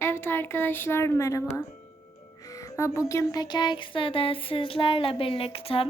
Evet arkadaşlar merhaba. Ha, Bugün PKX'de sizlerle birlikte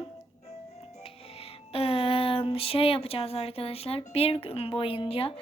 şey yapacağız arkadaşlar. Bir gün boyunca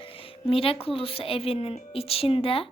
Miraculous evinin içinde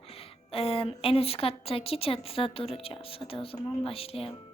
en üst kattaki çatıda duracağız. Hadi o zaman başlayalım.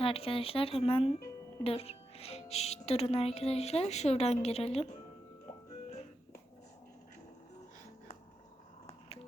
Evet arkadaşlar hemen dur. Şş, durun arkadaşlar şuradan girelim.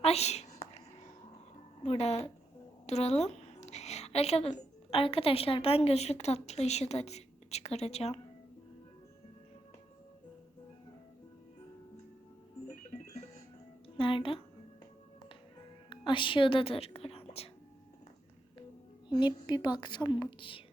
Ay. Burada duralım. Arka- Arkadaşlar ben gözlük tatlı da ç- çıkaracağım. Nerede? Aşağıdadır. Yine bir baksam mı ki?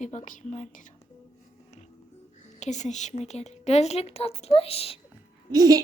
Bir bakayım ben de. Kesin şimdi gel. Gözlük tatlış.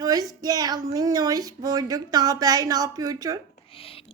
hoş geldin, hoş bulduk. Ne haber, ne yapıyorsun?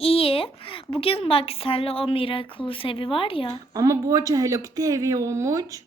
İyi. Bugün bak senle o Miraculous evi var ya. Ama bu hoca Hello Kitty evi olmuş.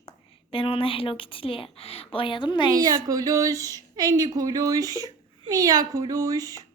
Ben onu Hello Kitty'liye boyadım. Mia kuluş, Andy kuluş, Mia kuluş.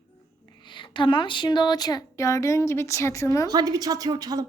Tamam şimdi o gördüğün gibi çatının Hadi bir çatı uçalım.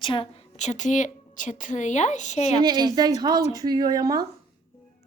ça- çatıyı çatıya şey Seni yapacağız. ejderha uçuyor ama.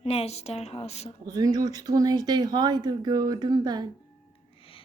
Ne ejderhası? Az önce uçtuğun ejderhaydı gördüm ben.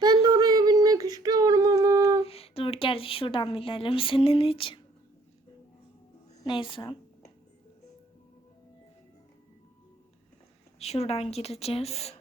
Ben de oraya binmek istiyorum ama. Dur gel şuradan binelim senin için. Neyse. Şuradan gireceğiz.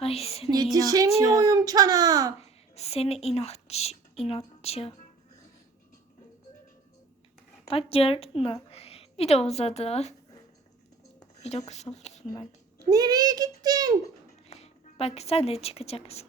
Ay seni. Yetişemiyorum çana. Seni inatçı. inatçı. Bak gördün mü? Video uzadı. Video kısa olsun ben. Nereye gittin? Bak sen de çıkacaksın.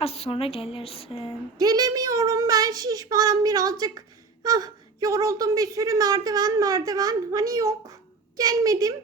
Az sonra gelirsin. Gelemiyorum ben şişmanım birazcık. Hah, yoruldum bir sürü merdiven merdiven. Hani yok. Gelmedim.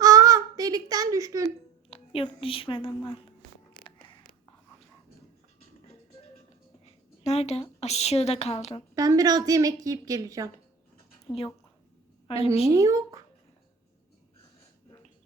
Aa delikten düştün. Yok düşmedim ben. Nerede? Aşağıda kaldım. Ben biraz yemek yiyip geleceğim. Yok. Öyle Ay, bir niye şey. yok?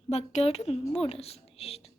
Bak gördün mü? Buradasın işte.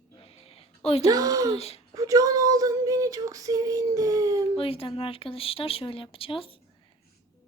O yüzden arkadaş, Kucağına aldın beni çok sevindim. o yüzden arkadaşlar şöyle yapacağız.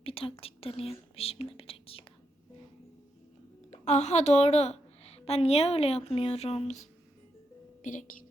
Bir taktik deneyelim şimdi bir dakika. Aha doğru. Ben niye öyle yapmıyorum? Bir dakika.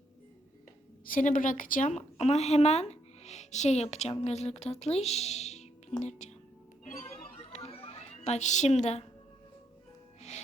Seni bırakacağım ama hemen şey yapacağım. Gözlük tatlış bindireceğim. Bak şimdi.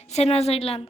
Sen hazırlan.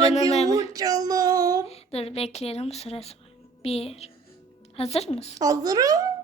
Hadi hemen- uçalım. Dur bekleyelim sırası var. Bir. Hazır mısın? Hazırım.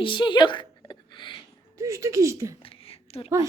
Aa! Düştük işte. Bir şey yok. Düştük işte. Dur. Ay,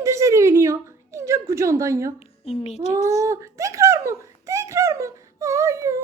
indirsene beni ya. İneceğim kucağından ya. inmeyeceksin. Aa, tekrar mı? Tekrar mı? Hayır,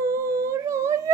hayır.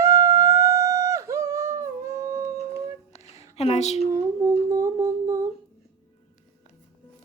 Hemen şu. Allah'ım, Allah'ım, Allah'ım.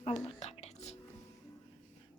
Allah kahretsin.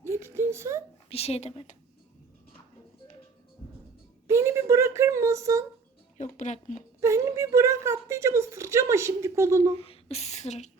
Ne dedin sen? Bir şey demedim. Beni bir bırakır mısın? Yok bırakma. Beni bir bırak atlayacağım ısıracağım ha şimdi kolunu. Isırır.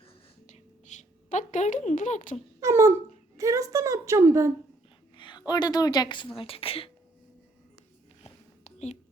Bak gördün mü bıraktım. Aman terasta ne yapacağım ben? Orada duracaksın artık.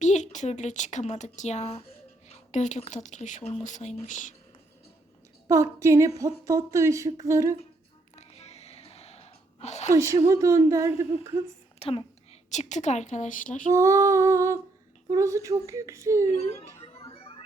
Bir türlü çıkamadık ya. Gözlük tatlış olmasaymış. Bak gene patlattı ışıkları. Başımı döndürdü bu kız. Tamam. Çıktık arkadaşlar. Aa, burası çok yüksek.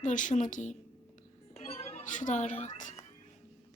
Dur şunu giyeyim. Şu daha rahat.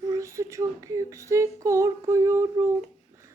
Burası çok yüksek korkuyorum.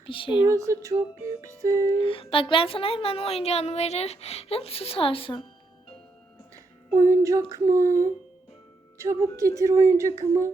Bir şey yok. Burası çok yüksek. Bak ben sana hemen oyuncağını veririm. Susarsın. Oyuncak mı? Çabuk getir oyuncakımı.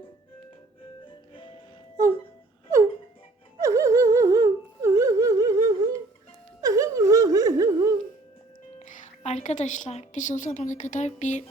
Arkadaşlar biz o zamana kadar bir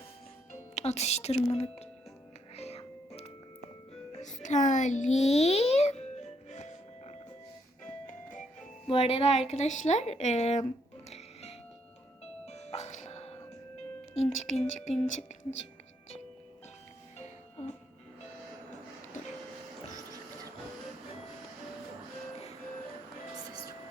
atıştırmalık. Salim. Bu arada arkadaşlar eee incik incik incik incik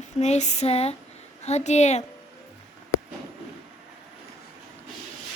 Öf, neyse. Hadi.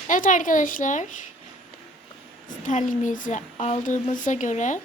Evet arkadaşlar. Sterlimizi aldığımıza göre.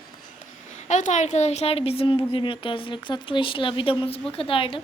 Evet arkadaşlar bizim bugünlük gözlük satılışla videomuz bu kadardı.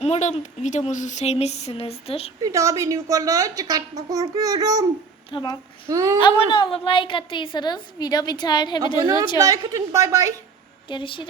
Umarım videomuzu sevmişsinizdir. Bir daha beni yukarıya çıkartma korkuyorum. Tamam. Hmm. Abone olup like attıysanız video biter. Abone Hepinizi olup çok like atın. Bay bay. görüşürüz.